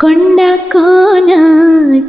కొండ కోన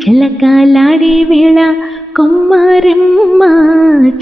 చిలకలాడే వేళ కొమ్మరెమ్మ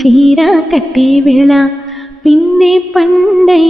చీర కట్టే వేళ పిన్నె పండై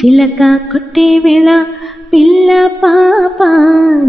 చిలక కొట్టే వేళ పిల్ల పాప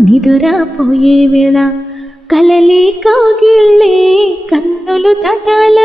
నిదురా పోయే వేళ. కలలి కోగిళ్ళే కన్నులు తటాల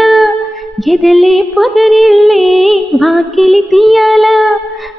ఎదలే పొదరిళ్ళే వాకిలి తీయాలా.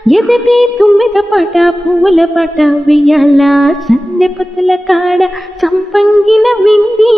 ఎదటి తుమ్మిద పట పువ్వుల పట వెయ్యాల సందె పొత్తుల కాడ సంపంగిన వింది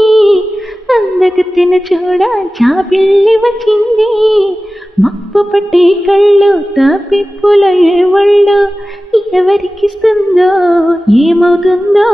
అందగతిన చూడ చాపిల్లి వచ్చింది మప్పు పట్టే కళ్ళు తాపిప్పుల ఏవళ్ళు ఎవరికిస్తుందో ఏమవుతుందో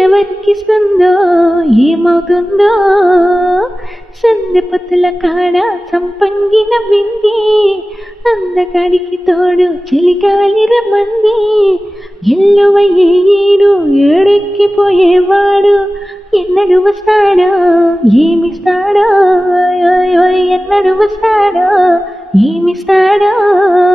ఎవరికిస్తుందో ఏమవుతుందో సందెపతుల పొత్తుల కాడ సంపంగిన వింది. అందగాడికి తోడు చెలిగాలి రమ్మంది ఎల్లువయ్యే ఏడు ఏడెక్కిపోయేవాడు. ఎన్నడు వస్తాడా? ఏమిస్తాడా? ఎన్నడు వస్తాడా? ఏమిస్తాడా?